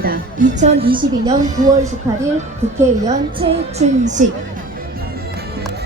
받습니다. 2022년 9월 18일 국회의원 최춘식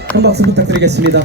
큰 박수 부탁드리겠습니다.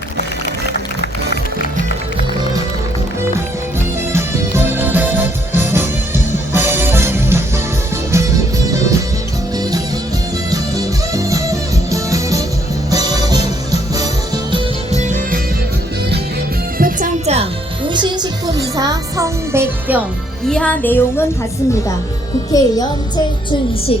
표창장 우신식품 이사 성백경 이하 내용은 같습니다. 국회의원 최춘식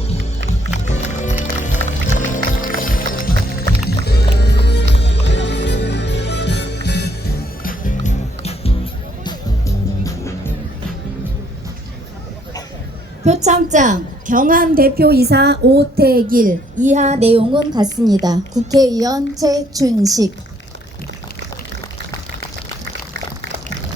표창장 경암 대표이사 오태길 이하 내용은 같습니다. 국회의원 최춘식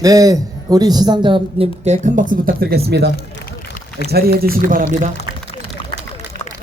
네, 우리 시상자님께 큰 박수 부탁드리겠습니다. 네, 자리해 주시기 바랍니다.